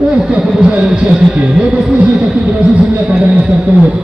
Ох, как побежали участники. Вы бы слышали, как тут дрожит земля, когда они стартуют.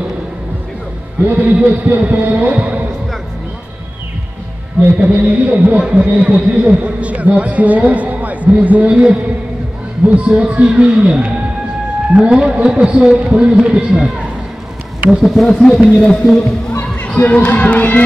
И вот они входят первый поворот. Я их когда не видел, вот, наконец-то их вижу. Гацков, Григорьев, Высоцкий, Минин. Но это все промежуточно. Просто просветы не растут. Все очень трудно.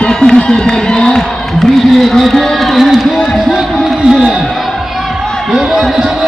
Тактическая борьба. Зрители готовы, они ждут, ждут победителя. И вот начинается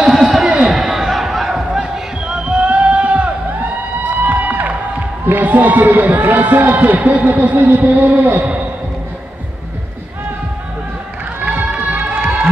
Красавцы, ребята, красавцы. Как на последний поворот.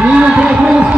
Мимо проходит с